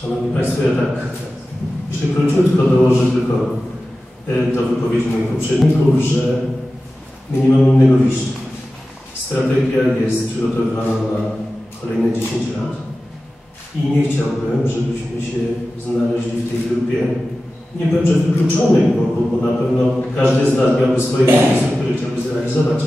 Szanowni Państwo, ja tak, jeśli króciutko dołożę tylko e, do wypowiedzi moich poprzedników, że my nie mamy innego wyjścia. Strategia jest przygotowywana na kolejne 10 lat i nie chciałbym, żebyśmy się znaleźli w tej grupie, nie powiem, że bo, bo, na pewno każdy z nas miałby swoje pomysły, które chciałby zrealizować,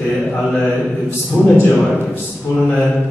e, ale wspólne działanie, wspólne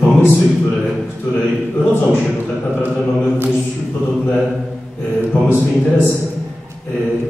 pomysły, które, które rodzą się, bo tak naprawdę mamy również podobne y, pomysły i interesy. Y,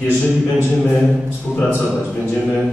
jeżeli będziemy współpracować, będziemy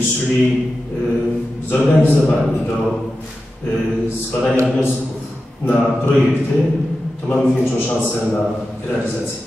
szli zorganizowani do składania wniosków na projekty, to mamy większą szansę na realizację.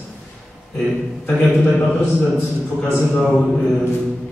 Tak jak tutaj Pan Prezydent pokazywał,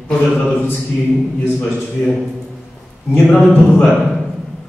powiat wadowicki jest właściwie nie brany pod uwagę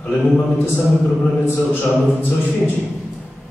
ale my mamy te same problemy co Chrzanów i co Oświęcim.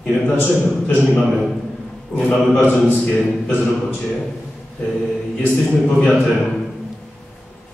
Nie wiem dlaczego. Też nie mamy, nie mamy bardzo niskie bezrobocie. E, jesteśmy powiatem,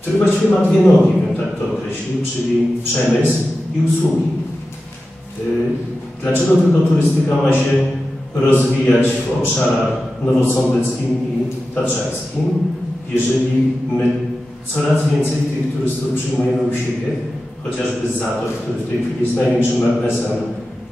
który właściwie ma dwie nogi, bym tak to określił, czyli przemysł i usługi. E, dlaczego tylko turystyka ma się rozwijać w obszarach nowosądeckim i tatrzańskim, jeżeli my coraz więcej tych turystów przyjmujemy u siebie, chociażby Zator, który w tej chwili jest największym magnesem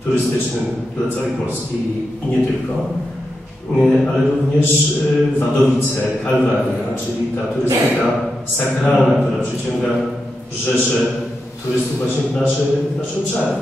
turystycznym dla całej Polski i nie tylko, e, ale również e, Wadowice, Kalwaria, czyli ta turystyka sakralna, która przyciąga rzesze turystów właśnie w nasze, w nasze obszary.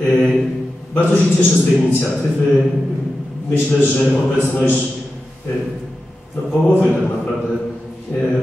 E, bardzo się cieszę z tej inicjatywy. Myślę, że obecność no, połowy tak naprawdę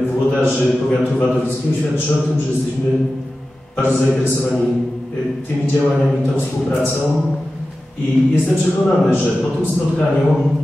włodarzy powiatu wadowickiego świadczy o tym, że jesteśmy bardzo zainteresowani y, tymi działaniami, tą współpracą i jestem przekonany, że po tym spotkaniu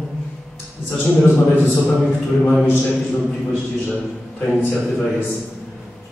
zaczniemy rozmawiać z osobami, które mają jeszcze jakieś wątpliwości, że ta inicjatywa jest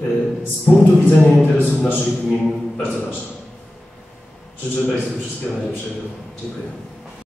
y, z punktu widzenia interesów naszych gmin bardzo ważna. Życzę Państwu wszystkiego najlepszego. Dziękuję.